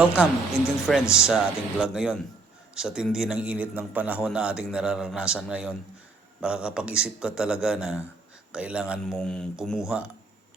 Welcome, Indian friends, sa ating vlog ngayon. Sa tindi ng init ng panahon na ating nararanasan ngayon, makakapag-isip ka talaga na kailangan mong kumuha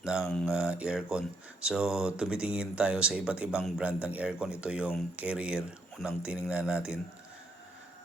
ng ah, aircon. So, tumitingin tayo sa iba't ibang brand ng aircon. Ito yung Carrier, unang tiningnan natin.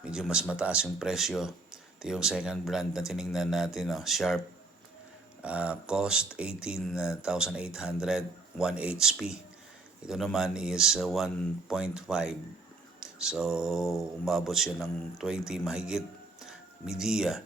Medyo mas mataas yung presyo. Ito yung second brand na tiningnan natin, oh, Sharp. Ah, cost 18,800, 1 HP. Ito naman is uh, 1.5. So, umabot siya ng 20 mahigit. Media.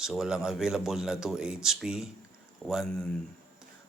So, walang available na 2 HP. 1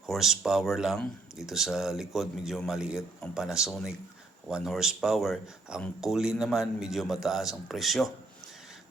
horsepower lang. Dito sa likod, medyo maliit ang Panasonic. 1 horsepower. Ang Kulin naman, medyo mataas ang presyo.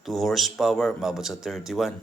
2 horsepower, umabot sa 31.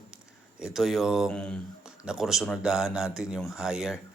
Ito yung nakursunadahan natin, yung higher.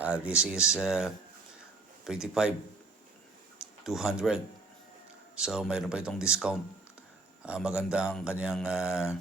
Ah, this is uh, 25 200 so mayroon pa itong discount. Ah, maganda ang kanyang ah,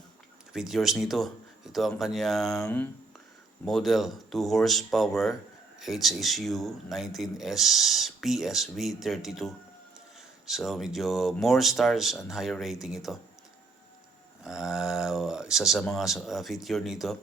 features nito. Ito ang kanyang model 2 horsepower HSU 19S PSV 32 so medyo more stars and higher rating ito. Ah, isa sa mga ah, feature nito.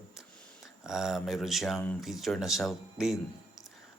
Ah, mayroon siyang feature na self clean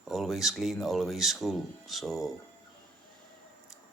always clean, always cool. So,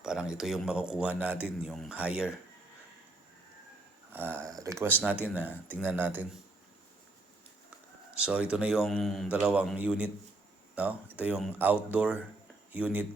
parang ito yung makukuha natin, yung higher. Ah, request natin na tingnan natin. So, ito na yung dalawang unit. No? Ito yung outdoor unit.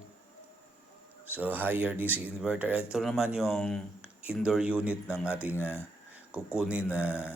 So, higher DC inverter. Ito naman yung indoor unit ng ating ah, kukunin na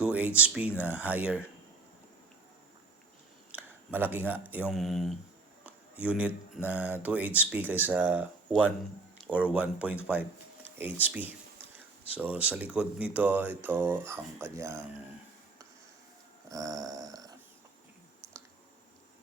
2 HP na higher malaki nga yung unit na 2 HP kaysa 1 or 1.5 HP. So sa likod nito, ito ang kanyang ah,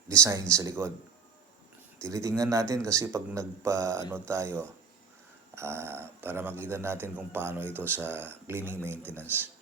design sa likod. Tinitingnan natin kasi pag nagpa ano tayo ah, para makita natin kung paano ito sa cleaning maintenance.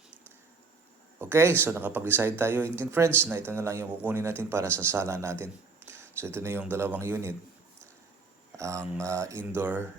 Okay, so nakapag-decide tayo, Indian friends, na ito na lang yung kukunin natin para sa sala natin. So ito na yung dalawang unit. Ang ah, indoor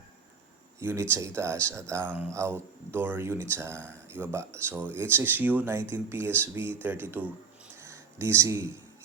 unit sa itaas at ang outdoor unit sa ibaba. So HSU 19 PSV 32 DC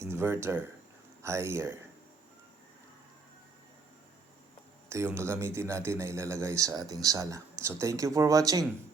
inverter higher. Ito yung gagamitin natin na ilalagay sa ating sala. So thank you for watching.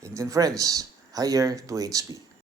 Indian friends, higher to HP.